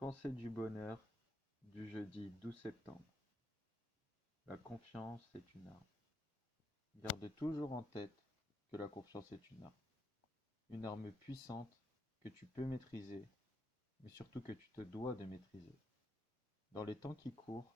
Pensée du bonheur du jeudi 12 septembre. La confiance est une arme. Garde toujours en tête que la confiance est une arme. Une arme puissante que tu peux maîtriser, mais surtout que tu te dois de maîtriser. Dans les temps qui courent,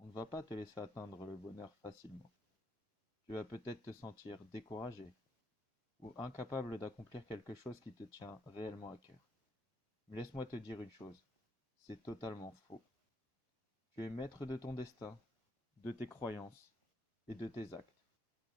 on ne va pas te laisser atteindre le bonheur facilement. Tu vas peut-être te sentir découragé ou incapable d'accomplir quelque chose qui te tient réellement à cœur. Mais laisse-moi te dire une chose, c'est totalement faux. Tu es maître de ton destin, de tes croyances et de tes actes.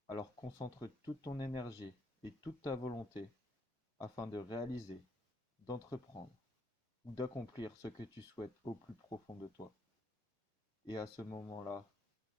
Alors concentre toute ton énergie et toute ta volonté afin de réaliser, d'entreprendre ou d'accomplir ce que tu souhaites au plus profond de toi. Et à ce moment-là,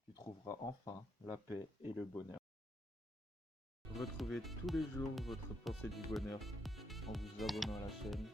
tu trouveras enfin la paix et le bonheur. Retrouvez tous les jours votre pensée du bonheur en vous abonnant à la chaîne